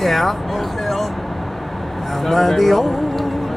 Yeah. Old Mill. Down Down by the old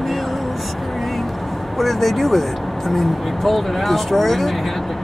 mill stream. What did they do with it? I mean, They pulled it out. Destroyed it? They had to,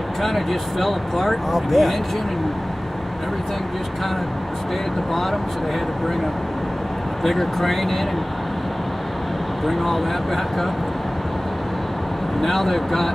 it kind of just fell apart. I'll and bet. The engine and everything just kind of stayed at the bottom, so they had to bring a, bigger crane in and bring all that back up. And now they've got.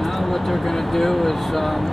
Now what they're going to do is, um,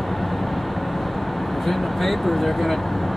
it's in the paper. They're going to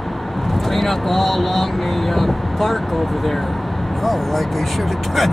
clean up all along the uh, park over there. oh, like they should have done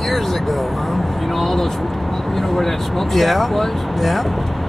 years ago, huh? You know all those. You know where that smokestack Yeah. was. Yeah.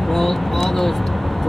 Well, all those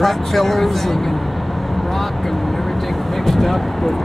Rock pillars and, and- and rock and everything mixed up with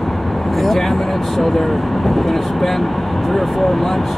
Yep. contaminants, so they're going to spend three or four months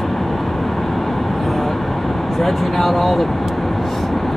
uh, dredging out all the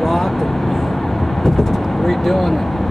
rock and redoing it.